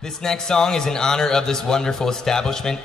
This next song is in honor of this wonderful establishment,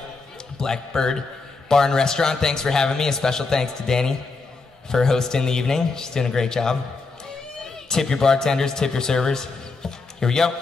Blackbird Bar and Restaurant. Thanks for having me. A special thanks to Danny for hosting the evening. She's doing a great job. Tip your bartenders, tip your servers. Here we go.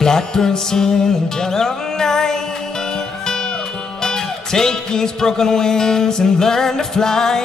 Blackbird singing in the dead of night. Take these broken wings and learn to fly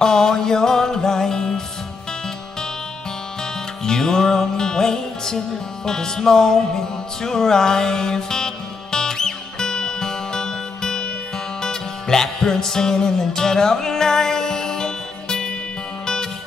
all your life. You were only waiting for this moment to arrive. Blackbird singing in the dead of night.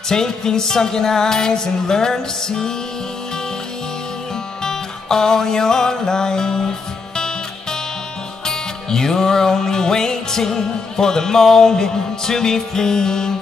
Take these sunken eyes and learn to see all your life. You're only waiting for the moment to be free.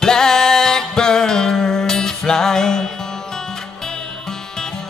Blackbird fly.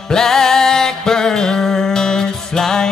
Blackbird fly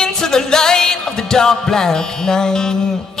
into the light of the dark black night.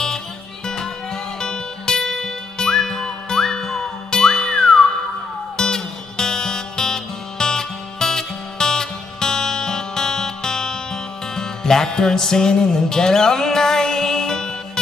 Blackbird singing in the dead of night.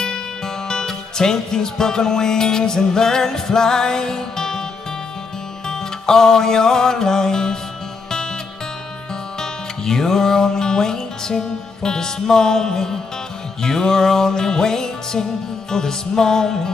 Take these broken wings and learn to fly all your life. You're only waiting for this moment. You're only waiting for this moment.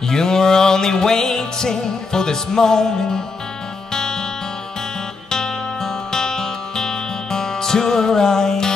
You're only waiting for this moment to arrive.